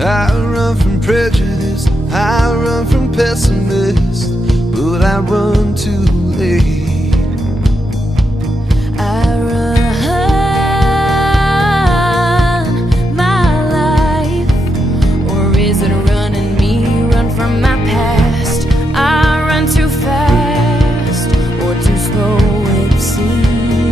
I run from prejudice, I run from pessimists, but I run.